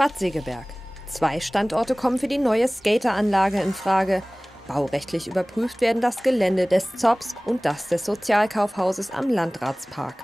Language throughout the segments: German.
Bad Segeberg. Zwei Standorte kommen für die neue Skateranlage in Frage. Baurechtlich überprüft werden das Gelände des ZOPs und das des Sozialkaufhauses am Landratspark.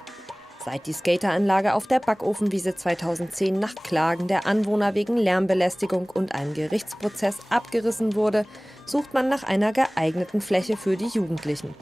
Seit die Skateranlage auf der Backofenwiese 2010 nach Klagen der Anwohner wegen Lärmbelästigung und einem Gerichtsprozess abgerissen wurde, sucht man nach einer geeigneten Fläche für die Jugendlichen.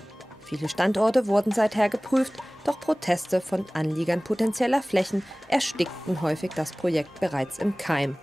Viele Standorte wurden seither geprüft, doch Proteste von Anliegern potenzieller Flächen erstickten häufig das Projekt bereits im Keim.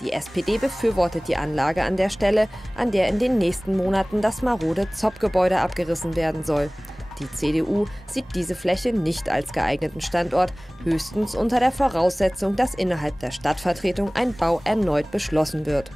Die SPD befürwortet die Anlage an der Stelle, an der in den nächsten Monaten das marode ZOP-Gebäude abgerissen werden soll. Die CDU sieht diese Fläche nicht als geeigneten Standort, höchstens unter der Voraussetzung, dass innerhalb der Stadtvertretung ein Bau erneut beschlossen wird.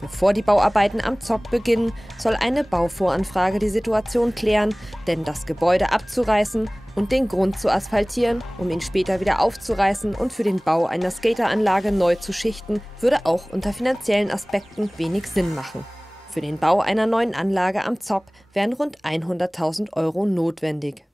Bevor die Bauarbeiten am ZOP beginnen, soll eine Bauvoranfrage die Situation klären, denn das Gebäude abzureißen und den Grund zu asphaltieren, um ihn später wieder aufzureißen und für den Bau einer Skateranlage neu zu schichten, würde auch unter finanziellen Aspekten wenig Sinn machen. Für den Bau einer neuen Anlage am ZOP wären rund 100.000 Euro notwendig.